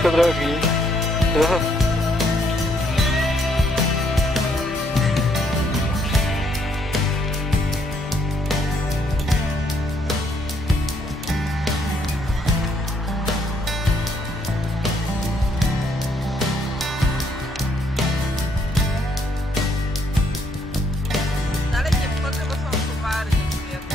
Fica bravinho.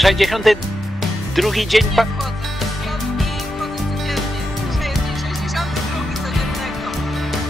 62 dzień pa... wchodzę. Piątki wchodzę codziennie. Dzisiaj jest dzień 62 codziennego.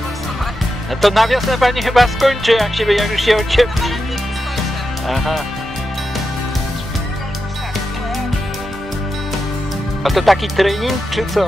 Forsowania. No to na wiosnę pani chyba skończy, jak, się, jak już się ociepli. Nie skończę. Aha. Jakoś tak. A to taki trening, czy co?